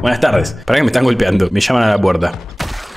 Buenas tardes. ¿Para que me están golpeando? Me llaman a la puerta.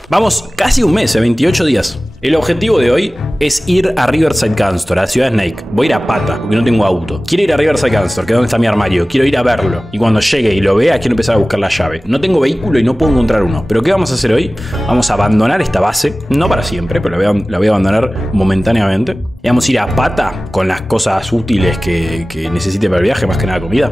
Vamos casi un mes, 28 días. El objetivo de hoy es ir a Riverside Gunstore, a Ciudad Snake. Voy a ir a pata, porque no tengo auto. Quiero ir a Riverside Gunstore, que es donde está mi armario. Quiero ir a verlo. Y cuando llegue y lo vea, quiero empezar a buscar la llave. No tengo vehículo y no puedo encontrar uno. Pero ¿qué vamos a hacer hoy? Vamos a abandonar esta base. No para siempre, pero la voy a, la voy a abandonar momentáneamente. Y vamos a ir a pata con las cosas útiles que, que necesite para el viaje, más que nada comida.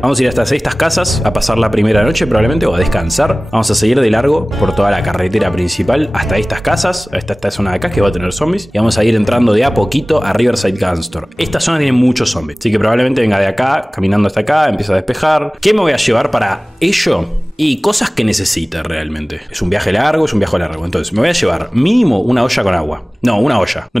Vamos a ir hasta estas casas a pasar la primera noche probablemente o a descansar. Vamos a seguir de largo por toda la carretera principal hasta estas casas. Esta, esta zona de acá que va a tener zombies. Y vamos a ir entrando de a poquito a Riverside Gunstore. Esta zona tiene muchos zombies. Así que probablemente venga de acá, caminando hasta acá, empieza a despejar. ¿Qué me voy a llevar para ello? Y cosas que necesita realmente. Es un viaje largo, es un viaje largo. Entonces, me voy a llevar mínimo una olla con agua. No, una olla. No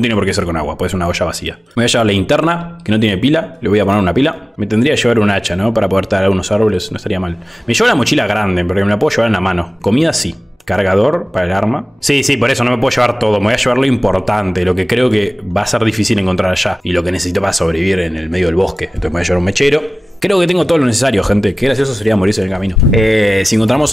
tiene por qué ser con agua, puede ser una olla vacía. Me voy a llevar la linterna, que no tiene pila. Le voy a poner una pila. Me tendría que llevar un hacha, ¿no? Para poder talar algunos árboles, no estaría mal. Me llevo la mochila grande, porque me la puedo llevar en la mano. Comida sí. Cargador para el arma. Sí, sí, por eso no me puedo llevar todo. Me voy a llevar lo importante, lo que creo que va a ser difícil encontrar allá. Y lo que necesito para sobrevivir en el medio del bosque. Entonces me voy a llevar un mechero. Creo que tengo todo lo necesario, gente. Qué gracioso sería morirse en el camino. Eh, si encontramos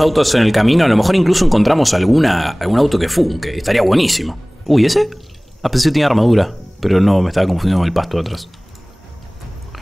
autos en el camino, a lo mejor incluso encontramos alguna, algún auto que funque. Estaría buenísimo. Uy, ¿ese? Ah, pensé que tenía armadura. Pero no, me estaba confundiendo con el pasto de atrás.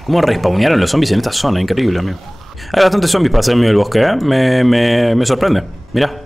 ¿Cómo respawnearon los zombies en esta zona? Increíble, amigo. Hay bastantes zombies para hacer en medio del bosque, ¿eh? Me, me, me sorprende. Mirá.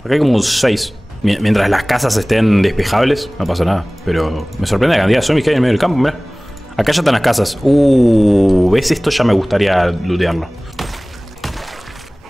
Acá hay como 6. Mientras las casas estén despejables, no pasa nada. Pero me sorprende la cantidad de zombies que hay en medio del campo, mirá. Acá ya están las casas. Uh, ¿ves? Esto ya me gustaría lootearlo.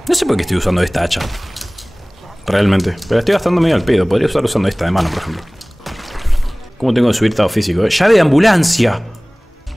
No sé por qué estoy usando esta hacha. Realmente. Pero estoy gastando medio al pedo. Podría usar usando esta de mano, por ejemplo. ¿Cómo tengo que subir estado físico? ¡Llave de ambulancia!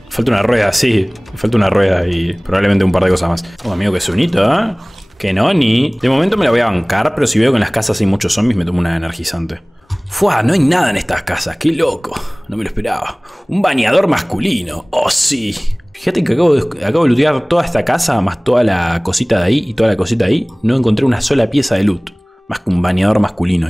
Falta una rueda, sí. Falta una rueda y probablemente un par de cosas más. Oh, amigo, que sonito, ¿eh? Que no, ni. De momento me la voy a bancar, pero si veo que en las casas hay muchos zombies, me tomo una energizante. ¡Fua! No hay nada en estas casas, qué loco. No me lo esperaba. Un bañador masculino. ¡Oh, sí! Fíjate que acabo de, acabo de lootear toda esta casa, más toda la cosita de ahí y toda la cosita de ahí. No encontré una sola pieza de loot. Más que un bañador masculino,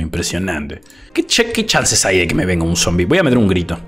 impresionante. ¿Qué, ¿Qué, chances hay de que me venga un zombie? Voy a meter un grito.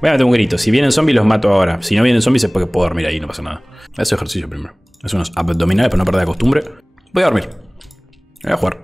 Voy a meter un grito. Si vienen zombies, los mato ahora. Si no vienen zombies, es porque puedo dormir ahí, no pasa nada. Hacer ejercicio primero. Hacer unos abdominales para no perder la costumbre. Voy a dormir. Voy a jugar.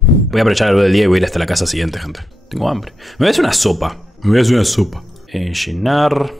Voy a aprovechar luz del día y voy a ir hasta la casa siguiente, gente. Tengo hambre. Me voy a hacer una sopa. Me voy a hacer una sopa. Eh, llenar.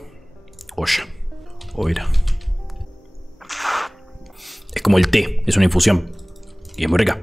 Olla. Oira. Es como el té. Es una infusión. Y es muy rica.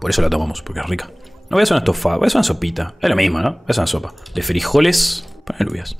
Por eso la tomamos, porque es rica. No voy a hacer una estofada, voy a hacer una sopita. Es lo mismo, ¿no? Voy a hacer una sopa. De frijoles para alubias.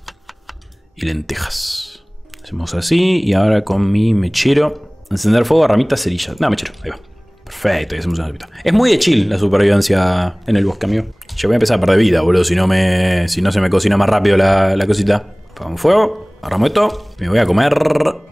Y lentejas. Hacemos así. Y ahora con mi mechero. Encender fuego, ramitas, cerillas. No, mechero. Ahí va. Perfecto, y hacemos una sopita. Es muy de chill la supervivencia en el bosque, amigo. Yo voy a empezar a perder vida, boludo. Si no, me, si no se me cocina más rápido la, la cosita. Pongo fuego. Agarramos esto. Me voy a comer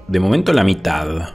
de momento la mitad.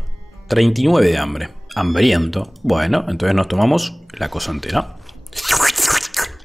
39 de hambre. Hambriento. Bueno, entonces nos tomamos la cosa entera.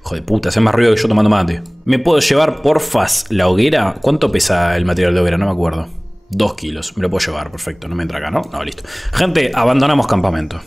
Hijo de puta, hace más ruido que yo tomando mate. ¿Me puedo llevar, porfas, la hoguera? ¿Cuánto pesa el material de hoguera? No me acuerdo. Dos kilos. Me lo puedo llevar, perfecto. No me entra acá, ¿no? No, listo. Gente, abandonamos campamento.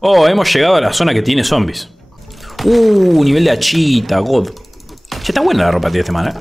Oh, hemos llegado a la zona que tiene zombies. Uh, nivel de achita, god. Che, está buena la ropa de este man, ¿eh?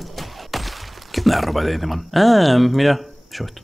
¿Qué onda la ropa de este man? Ah, mira. Yo esto.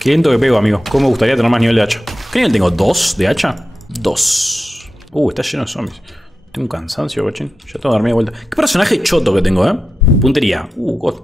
Qué lento que pego, amigo. ¿Cómo me gustaría tener más nivel de hacha? ¿Qué nivel tengo? ¿Dos de hacha? Dos. Uh, está lleno de zombies. Tengo un cansancio, cochín. Ya tengo que dormir de vuelta. Qué personaje choto que tengo, ¿eh? Puntería. Uh, god.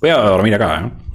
Voy a dormir acá, ¿eh?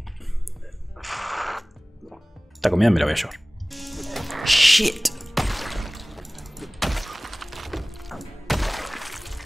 Esta comida me la voy a llevar. Shit.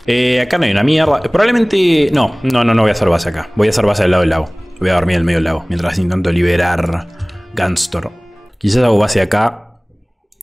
Eh, acá no hay una mierda. Probablemente... No, no, no, no voy a hacer base acá. Voy a hacer base al lado del lago. Voy a dormir en el medio del lago. Mientras intento liberar Gunstor. Quizás hago base acá.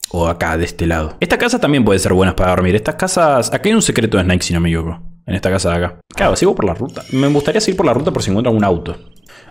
O acá, de este lado. Esta casa también puede ser buena para dormir. Estas casas... Acá hay un secreto de Snake, si no me equivoco. En esta casa de acá. Claro, sigo por la ruta. Me gustaría seguir por la ruta por si encuentro algún auto.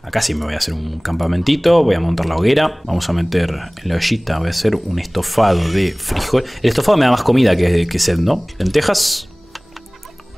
Acá sí me voy a hacer un campamentito. Voy a montar la hoguera. Vamos a meter en la ollita. Voy a hacer un estofado de frijol. El estofado me da más comida que, que sed, ¿no? Lentejas.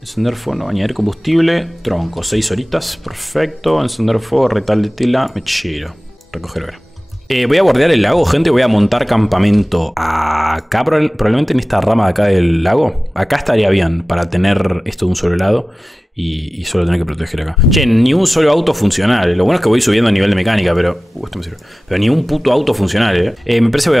Encender fuego, añadir combustible. Tronco, 6 horitas. Perfecto. Encender fuego, retal de tela. Mechero. Recoger hoguera. Eh, voy a bordear el lago, gente. Voy a montar campamento acá, probablemente en esta rama de acá del lago. Acá estaría bien para tener esto de un solo lado y, solo tener que proteger acá. Che, ni un solo auto funcional. Lo bueno es que voy subiendo a nivel de mecánica, pero. Uh, esto me sirve. Pero ni un puto auto funcional, eh. eh me parece que voy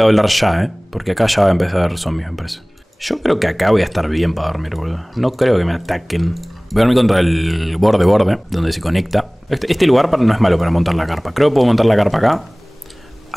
a volar ya, eh. Porque acá ya va a empezar zombies, me parece. Yo creo que acá voy a estar bien para dormir, boludo. No creo que me ataquen. Voy a dormir contra el borde borde, donde se conecta. Este, este lugar no es malo para montar la carpa. Creo que puedo montar la carpa acá.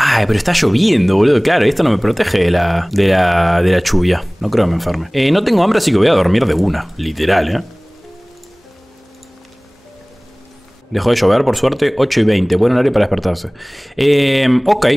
Ay, pero está lloviendo, boludo. Claro, esto no me protege de la, de la, de la lluvia. No creo que me enferme. Eh, no tengo hambre, así que voy a dormir de una. Literal, ¿eh? Dejó de llover, por suerte. 8 y 20. Buen horario para despertarse. Eh, ok.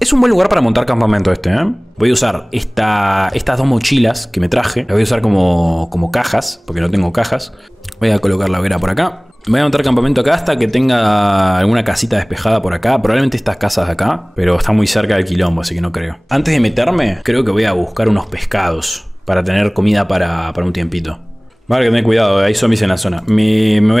Es un buen lugar para montar campamento este, ¿eh? Voy a usar esta, estas dos mochilas que me traje. Las voy a usar como, como cajas, porque no tengo cajas. Voy a colocar la hoguera por acá. Voy a montar campamento acá hasta que tenga alguna casita despejada por acá. Probablemente estas casas de acá, pero está muy cerca del quilombo, así que no creo. Antes de meterme, creo que voy a buscar unos pescados para tener comida para, para un tiempito. Vale, que tener cuidado, hay zombies en la zona. Me, voy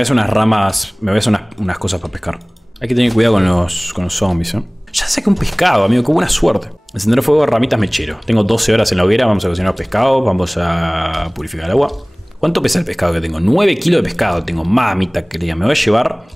a hacer unas ramas, me voy a hacer unas, cosas para pescar. Hay que tener cuidado con los, con los zombies, ¿eh? Ya saqué un pescado, amigo, qué buena suerte. Encender fuego, ramitas, mechero. Tengo 12 horas en la hoguera, vamos a cocinar pescado, vamos a purificar el agua. ¿Cuánto pesa el pescado que tengo? 9 kilos de pescado tengo, mamita querida. Me voy a llevar...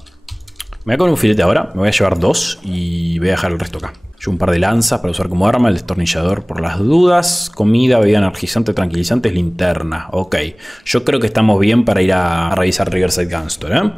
Me voy a comer un filete ahora, me voy a llevar dos y voy a dejar el resto acá. Yo un par de lanzas para usar como arma, el destornillador por las dudas, comida, bebida energizante, tranquilizantes, linterna. Ok, yo creo que estamos bien para ir a, revisar Riverside Gangster, ¿eh?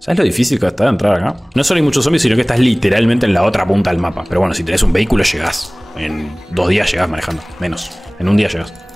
¿Sabes lo difícil que está de entrar acá? No solo hay muchos zombies, sino que estás literalmente en la otra punta del mapa. Pero bueno, si tenés un vehículo llegás. En dos días llegás manejando, menos. En un día llegás.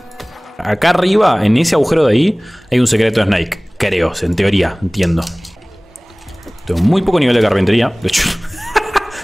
Acá arriba, en ese agujero de ahí, hay un secreto de Snake. Creo, en teoría, entiendo. Tengo muy poco nivel de carpintería. De hecho,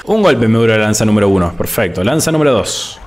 Un golpe me dura la lanza número uno. Perfecto. Lanza número dos.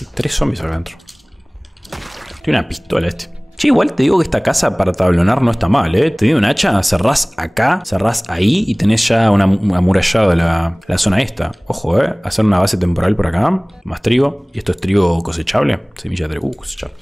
Hay tres zombies acá adentro. Tiene una pistola este. Che, igual te digo que esta casa para tablonar no está mal, ¿eh? Te digo un hacha, cerrás acá, cerrás ahí y tenés ya una amurallado de la, la, zona esta. Ojo, ¿eh? Hacer una base temporal por acá. Más trigo. Y esto es trigo cosechable. Semilla de trigo. Uh, cosechable.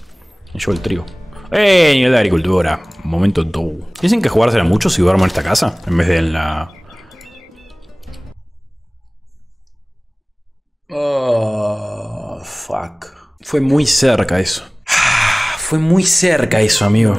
Me llevo el trigo. ¡Eh! Nivel de agricultura. Momento todo. Dicen que jugársela mucho si duermo en esta casa en vez de en la, Oh, fuck. Fue muy cerca eso. Fue muy cerca eso, amigo.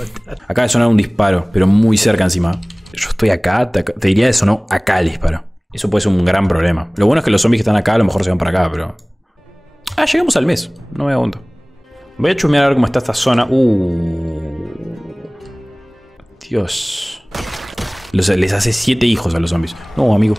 Acaba de sonar un disparo, pero muy cerca encima. Yo estoy acá, te, diría eso, ¿no? Acá el disparo. Eso puede ser un gran problema. Lo bueno es que los zombies que están acá a lo mejor se van para acá, pero... Ah, llegamos al mes. No me aguanto. Voy a chumear a ver cómo está esta zona. Uh. Dios. les hace siete hijos a los zombies. No, amigo.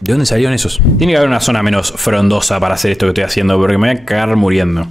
¿De dónde salieron esos? Tiene que haber una zona menos frondosa para hacer esto que estoy haciendo, porque me voy a cagar muriendo.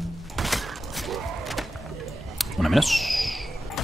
Una menos.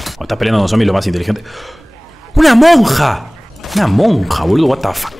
Cuando estás peleando con zombies, lo más inteligente. ¡Una monja! Una monja, boludo, what the fuck.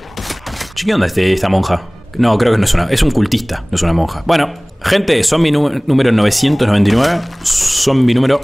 ¿Qué onda este, esta monja? No, creo que no es una. Es un cultista, no es una monja. Bueno, gente, zombie número 999. Zombie número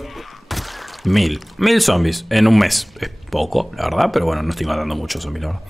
1000. 1000 zombies en un mes. Es poco, la verdad, pero bueno, no estoy matando muchos zombies, la verdad.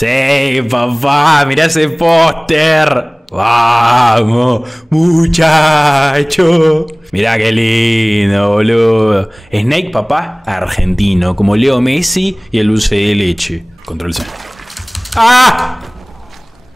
Sí, papá, mira ese póster. Vamos, muchacho. Mira qué lindo, boludo. Snake, papá, argentino, como Leo Messi y el dulce de leche. Control C. ¡Ah!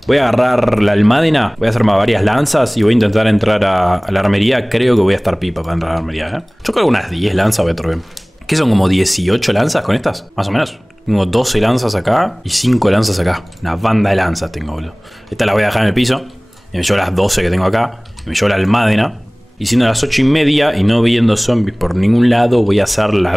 Voy a agarrar la almádena, voy a hacerme varias lanzas y voy a intentar entrar a, la armería. Creo que voy a estar pipa para entrar a la armería, ¿eh? Yo creo que unas 10 lanzas voy a trobar. ¿Qué son como 18 lanzas con estas? Más o menos. Tengo 12 lanzas acá y 5 lanzas acá. Una banda de lanzas tengo, boludo. Esta la voy a dejar en el piso. Me llevo las 12 que tengo acá. Me llevo la almádena. Y siendo las 8 y media y no viendo zombies por ningún lado, voy a hacer la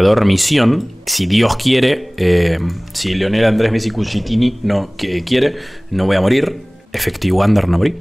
dormición. Si Dios quiere, eh, si Leonel Andrés Messi Cucitini no que quiere, no voy a morir. Efectivo Under no morí.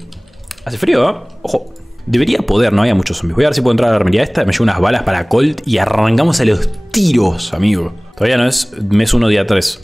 Hace frío, ¿eh? Ojo. Debería poder, no había muchos zombies. Voy a ver si puedo entrar a la armería esta. Me llevo unas balas para Colt y arrancamos a los tiros, amigo. Todavía no es mes 1, día 3.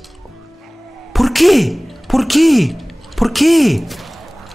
¿Por qué? ¿Por qué? ¿Por qué?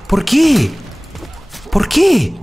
¿Por qué? ¿Por qué?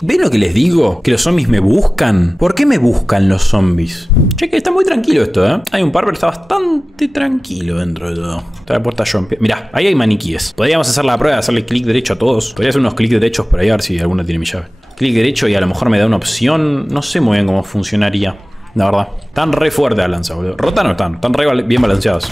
¿Ven lo que les digo? Que los zombies me buscan. ¿Por qué me buscan los zombies? Che, que está muy tranquilo esto, ¿eh? Hay un par, pero está bastante tranquilo dentro de todo. Está la puerta John. Mirá, ahí hay maniquíes. Podríamos hacer la prueba de hacerle clic derecho a todos. Podría hacer unos clics derechos por ahí a ver si alguno tiene mi llave. Clic derecho y a lo mejor me da una opción. No sé muy bien cómo funcionaría. La verdad. Están re fuerte la lanza, boludo. Rota no están. Están re bien balanceados.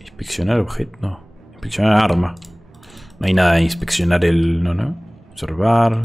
Inspeccionar objeto. No. Inspeccionar arma. No hay nada de inspeccionar el... No, no. Observar.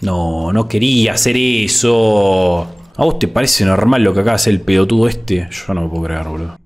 No, no quería hacer eso. ¿A vos te parece normal lo que acaba de hacer el pelotudo este? Yo no me puedo creer, boludo.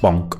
Bonk.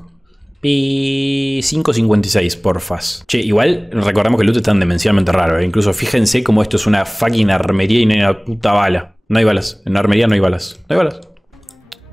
Y 5.56, porfas. Che, igual recordemos que el loot está demencialmente raro. ¿eh? Incluso fíjense cómo esto es una fucking armería y no hay una puta bala. No hay balas. En la armería no hay balas. No hay balas.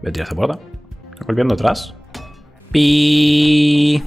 Voy a tirar esta puerta. ¿Está golpeando atrás? Pi.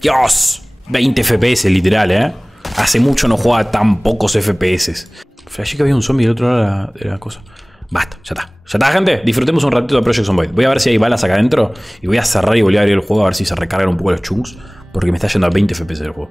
Dios. 20 FPS, literal, ¿eh? Hace mucho no jugaba tan pocos FPS. Flashé que había un zombie del otro lado de la, cosa. Basta, ya está. Ya está, gente. Disfrutemos un ratito de Project Zomboid. Voy a ver si hay balas acá adentro. Y voy a cerrar y volver a abrir el juego a ver si se recargan un poco los chunks. Porque me está yendo a 20 FPS el juego.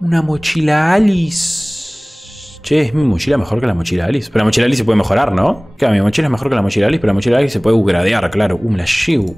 Una mochila Alice. Che, es mi mochila mejor que la mochila Alice. Pero la mochila Alice se puede mejorar, ¿no? Claro, mi mochila es mejor que la mochila Alice, pero la mochila Alice se puede upgradear, claro. Uh, me la.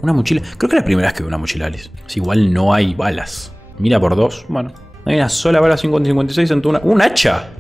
Una mochila. Creo que es la primera vez que veo una mochila Alice. Igual no hay balas. Mira por dos. Bueno, hay una sola bala 50-56 en una. ¡Un hacha!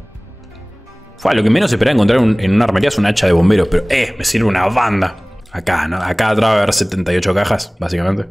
Fue lo que menos esperaba encontrar en una armería es un hacha de bomberos, pero eh, me sirve una banda. Acá, ¿no? Acá atrás va a haber 78 cajas, básicamente.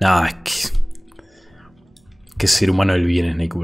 No, es que. Qué ser humano del bien, Snake.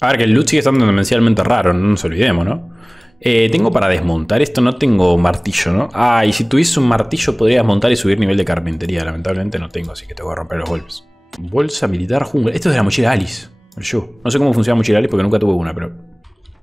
A ver, que el loot sigue estando demencialmente raro, no nos olvidemos, ¿no? Eh, tengo para desmontar esto, no tengo martillo, ¿no? Ah, y si tuviese un martillo podría desmontar y subir nivel de carpintería. Lamentablemente no tengo, así que tengo que romper los golpes. Bolsa militar jungla. Esto es de la mochila Alice. Yo. No sé cómo funciona la mochila Alice porque nunca tuve una, pero...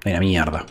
Una mierda.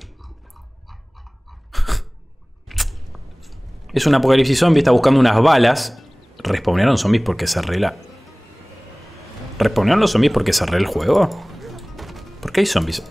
Es un apocalipsis zombie, está buscando unas balas. ¿Respawnearon zombies porque cerré la... ¿Respawnearon los zombies porque cerré el juego? ¿Por qué hay zombies?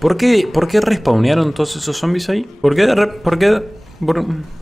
¿Por qué, ¿Por qué respawnearon todos esos zombies ahí? ¿Por qué de, por qué,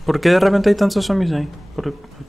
por, qué de repente hay tantos zombies ahí?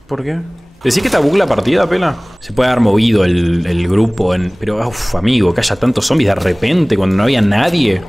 ¿Por, qué? ¿Decís que está bug la partida, pela? Se puede haber movido el, grupo en... Pero, uff, amigo, que haya tantos zombies de repente cuando no había nadie.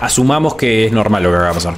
Asumamos que es normal lo que va a pasar.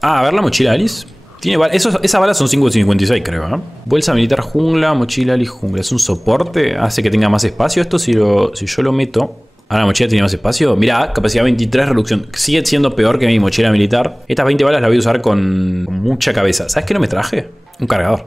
Ah, a ver la mochila Alice. Tiene esas balas son 5.56 creo. Bolsa militar jungla, mochila y jungla. Es un soporte, hace que tenga más espacio. Esto si, lo, si yo lo meto... Ah, la mochila tiene más espacio. Mira, capacidad 23, reducción. Sigue siendo peor que mi mochila militar. Estas 20 balas las voy a usar con, mucha cabeza. ¿Sabes qué no me traje? Un cargador.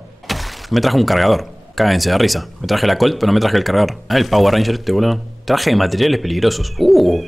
Me traje un cargador. Cáguense de risa. Me traje la Colt, pero no me traje el cargador. Ah, el Power Ranger este, boludo. Traje de materiales peligrosos. Uh,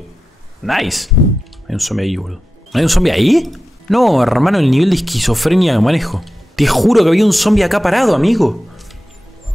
nice. Hay un zombie ahí, boludo. ¿No hay un zombie ahí? No, hermano, el nivel de esquizofrenia que manejo. Te juro que había un zombie acá parado, amigo.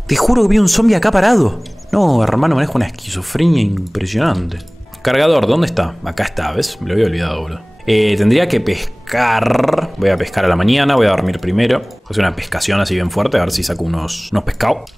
Te juro que había un zombie acá parado. No, hermano, manejo una esquizofrenia impresionante. Cargador, ¿dónde está? Acá está, ¿ves? Me lo había olvidado, boludo. Eh, tendría que pescar. Voy a pescar a la mañana, voy a dormir primero. Hacer una pescación así bien fuerte, a ver si saco unos, unos pescados.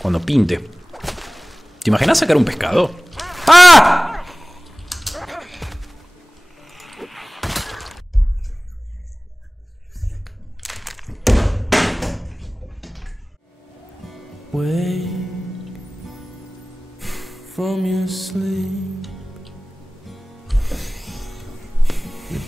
Cuando pinte. ¿Te imaginas sacar un pescado? ¡Ah!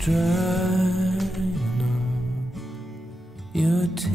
Drying up your tears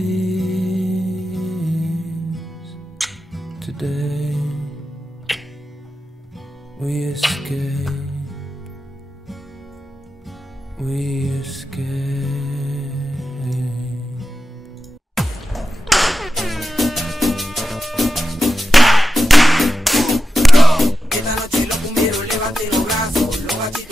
today. We escape. We escape.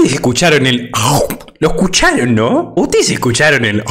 Ustedes escucharon el... Lo escucharon, ¿no? Ustedes escucharon el...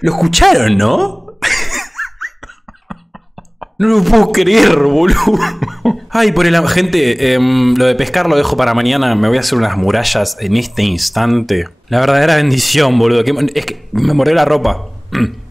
Lo escucharon, ¿no? No lo puedo creer, boludo. Ay, por el... Gente, em, lo de pescar lo dejo para mañana. Me voy a hacer unas murallas en este instante. La verdadera bendición, boludo. Es que me mordió la ropa.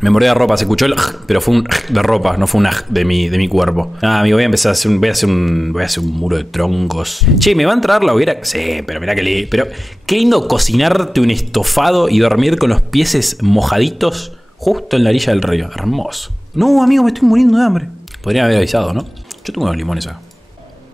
Me mordí la ropa, se escuchó el pero fue un de ropa, no fue un de mi, de mi cuerpo. Ah, amigo, voy a empezar a hacer un, voy a hacer un, voy a hacer un muro de troncos. Che, ¿me va a entrar la hoguera? Sí, pero mira que le, pero qué lindo cocinarte un estofado y dormir con los pies mojaditos justo en la orilla del río. Hermoso. No, amigo, me estoy muriendo de hambre. Podría haber avisado, ¿no? Yo tengo unos limones acá.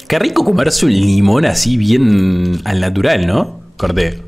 Qué rico comerse un limón así bien al natural, ¿no? Corté.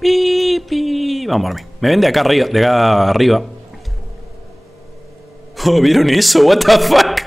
Pi, Vamos a dormir. Me ven de acá arriba, de acá arriba. Oh, ¿Vieron eso? What the fuck?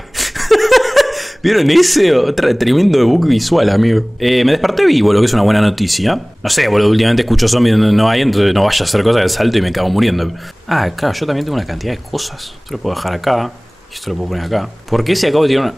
¿Vieron ese? Otra tremendo bug visual, amigo. Eh, me desperté vivo, lo que es una buena noticia. No sé, boludo, últimamente escucho zombies donde no hay, entonces no vaya a hacer cosas de salto y me cago muriendo. Ah, acá, yo también tengo una cantidad de cosas. Esto lo puedo dejar acá. Esto lo puedo poner acá. ¿Por qué si acabo de tirar una...?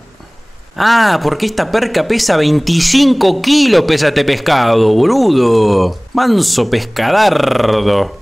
Ah, porque esta perca pesa 25 kilos, pesa este pescado, boludo. Manso pescadardo.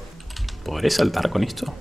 ¿Podré saltar con esto?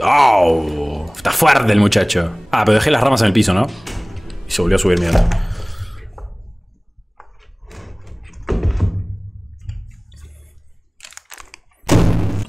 ¡Oh! Está fuerte el muchacho. Ah, pero dejé las ramas en el piso, ¿no? Y se volvió a subir mierda.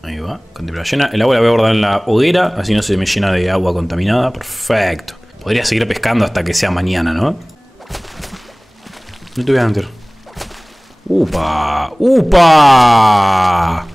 Ahí va, cantidad llena. El agua la voy a guardar en la hoguera, así no se me llena de agua contaminada. Perfecto. Podría seguir pescando hasta que sea mañana, ¿no? No te voy a mentir. ¡Upa! ¡Upa!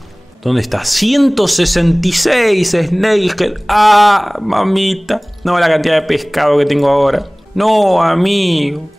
¿Dónde está? 166 Snakehead. ¡Ah, mamita! No, la cantidad de pescado que tengo ahora. No, amigo.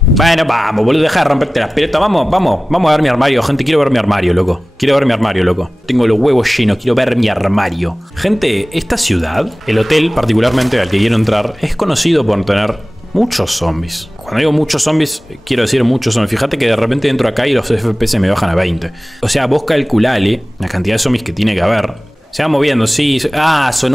Bueno, vamos, boludo, deja de romperte las pelotas. Vamos, vamos, vamos a ver mi armario, gente. Quiero ver mi armario, loco. Quiero ver mi armario, loco. Tengo los huevos llenos, quiero ver mi armario. Gente, esta ciudad, el hotel particularmente al que quiero entrar, es conocido por tener muchos zombies. Cuando digo muchos zombies, quiero decir muchos zombies. Fíjate que de repente entro acá y los FPS me bajan a 20. O sea, vos calculale la cantidad de zombies que tiene que haber. Se va moviendo, sí. Ah, son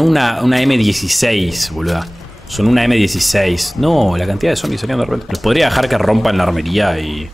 una, una M16, boluda. Son una M16. No, la cantidad de zombies salían de repente. Los podría dejar que rompan la armería y.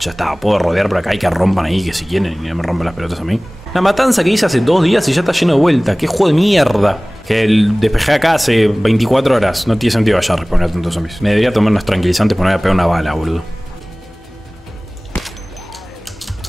Ya está, puedo rodear por acá y que rompan ahí, que si quieren, y me rompan las pelotas a mí. La matanza que hice hace dos días y ya está lleno de vuelta. ¡Qué juego de mierda! Que el despejé acá hace 24 horas. No tiene sentido allá responder a tantos zombies. Me debería tomar unos tranquilizantes por no pegar una bala, boludo.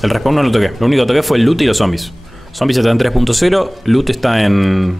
El respawn no lo toqué. Lo único que toqué fue el loot y los zombies. Zombies está en 3.0. Loot está en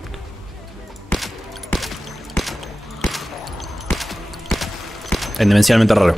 En demencialmente raro.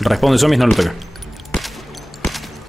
Responde zombies, no lo toca.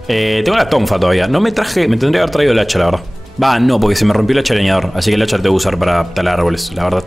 Eh, tengo la tonfa todavía. No me traje. Me tendría que haber traído el hacha, la verdad. Va, no, porque se me rompió el hacha leñador. Así que el hacha lo tengo que usar para talar árboles, la verdad.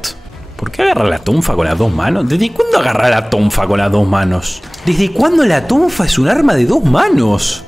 ¿Por qué agarrar la tonfa con las dos manos? ¿Desde cuándo agarrar la tonfa con las dos manos? ¿Desde cuándo la tonfa es un arma de dos manos?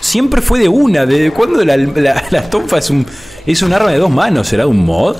Siempre fue de una. ¿Desde cuándo la, la tonfa es un, es un arma de dos manos? ¿Será un mod?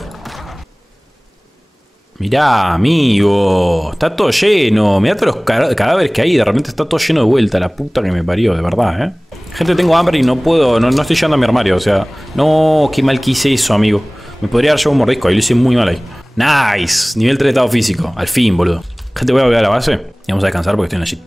Mirá, amigo, está todo lleno. Mirá todos los cadáveres que hay. De repente está todo lleno de vuelta. La puta que me parió, de verdad, ¿eh? Gente, tengo hambre y no puedo. No, estoy llegando a mi armario. O sea, no, qué mal que hice eso, amigo. Me podría haber llevado un mordisco. Ahí lo hice muy mal ahí. Nice. Nivel 3 de estado físico. Al fin, boludo. Gente, voy a volver a la base y vamos a descansar porque estoy en la shit.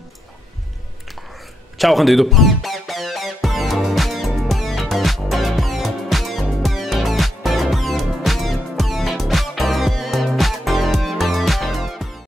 Chao, gente de YouTube.